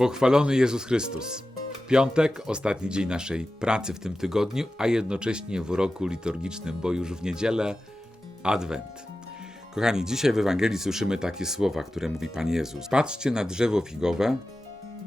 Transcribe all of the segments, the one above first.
Pochwalony Jezus Chrystus. Piątek, ostatni dzień naszej pracy w tym tygodniu, a jednocześnie w roku liturgicznym, bo już w niedzielę Adwent. Kochani, dzisiaj w Ewangelii słyszymy takie słowa, które mówi Pan Jezus. Patrzcie na drzewo figowe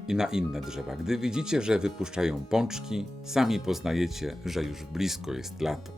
i na inne drzewa. Gdy widzicie, że wypuszczają pączki, sami poznajecie, że już blisko jest lato.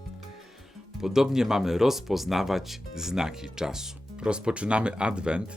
Podobnie mamy rozpoznawać znaki czasu. Rozpoczynamy Adwent,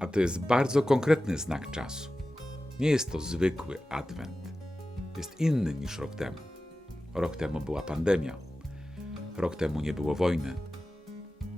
a to jest bardzo konkretny znak czasu. Nie jest to zwykły Adwent. Jest inny niż rok temu. Rok temu była pandemia. Rok temu nie było wojny.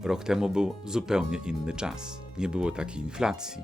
Rok temu był zupełnie inny czas. Nie było takiej inflacji.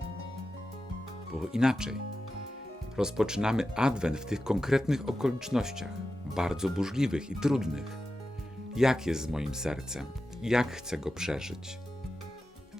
Było inaczej. Rozpoczynamy Adwent w tych konkretnych okolicznościach, bardzo burzliwych i trudnych. Jak jest z moim sercem? Jak chcę go przeżyć?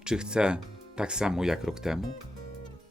Czy chcę tak samo jak rok temu?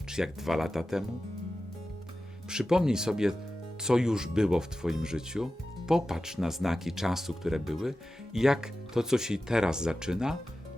Czy jak dwa lata temu? Przypomnij sobie, co już było w Twoim życiu, popatrz na znaki czasu, które były i jak to, co się teraz zaczyna,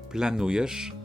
planujesz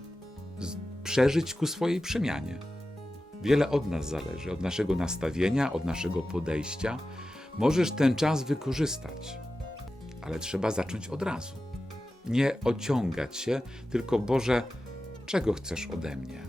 przeżyć ku swojej przemianie. Wiele od nas zależy, od naszego nastawienia, od naszego podejścia. Możesz ten czas wykorzystać, ale trzeba zacząć od razu. Nie ociągać się, tylko Boże, czego chcesz ode mnie?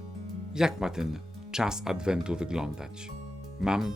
Jak ma ten czas Adwentu wyglądać? Mam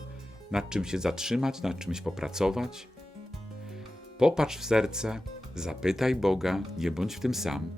nad czym się zatrzymać, nad czymś popracować? Popatrz w serce, zapytaj Boga, nie bądź w tym sam.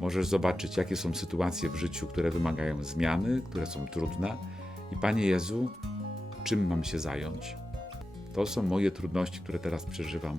Możesz zobaczyć, jakie są sytuacje w życiu, które wymagają zmiany, które są trudne. I Panie Jezu, czym mam się zająć? To są moje trudności, które teraz przeżywam.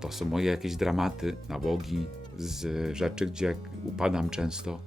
To są moje jakieś dramaty, nałogi z rzeczy, gdzie upadam często.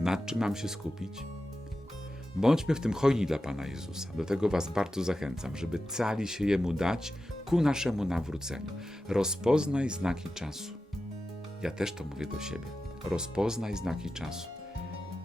Nad czym mam się skupić? Bądźmy w tym hojni dla Pana Jezusa. Do tego Was bardzo zachęcam, żeby cali się Jemu dać ku naszemu nawróceniu. Rozpoznaj znaki czasu. Ja też to mówię do siebie. Rozpoznaj znaki czasu.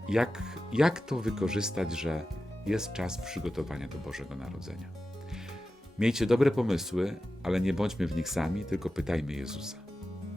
Jak, jak to wykorzystać, że jest czas przygotowania do Bożego Narodzenia? Miejcie dobre pomysły, ale nie bądźmy w nich sami, tylko pytajmy Jezusa.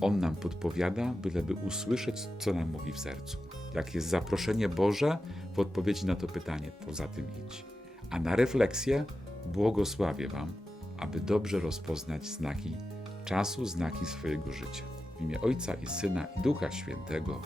On nam podpowiada, byleby usłyszeć, co nam mówi w sercu. Jak jest zaproszenie Boże w odpowiedzi na to pytanie, to za tym idź. A na refleksję błogosławię Wam, aby dobrze rozpoznać znaki czasu, znaki swojego życia. W imię Ojca i Syna i Ducha Świętego.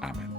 Amen.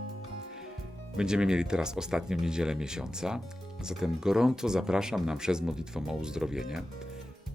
Będziemy mieli teraz ostatnią niedzielę miesiąca, zatem gorąco zapraszam na przez modlitwą o uzdrowienie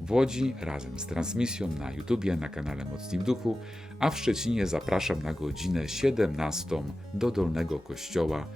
w Łodzi razem z transmisją na YouTubie na kanale Mocni w Duchu, a w Szczecinie zapraszam na godzinę 17 do Dolnego Kościoła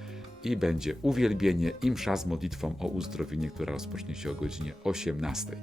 i będzie uwielbienie i msza z modlitwą o uzdrowienie, która rozpocznie się o godzinie 18.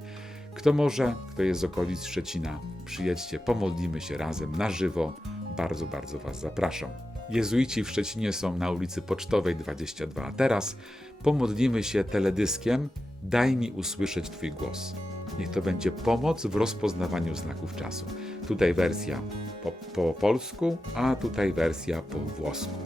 Kto może, kto jest z okolic Szczecina, przyjedźcie, pomodlimy się razem na żywo. Bardzo, bardzo Was zapraszam. Jezuici w Szczecinie są na ulicy Pocztowej 22, a teraz pomodlimy się teledyskiem Daj mi usłyszeć Twój głos. Niech to będzie pomoc w rozpoznawaniu znaków czasu. Tutaj wersja po, po polsku, a tutaj wersja po włosku.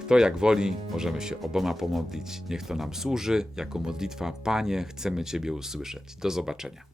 Kto jak woli, możemy się oboma pomodlić. Niech to nam służy jako modlitwa. Panie, chcemy Ciebie usłyszeć. Do zobaczenia.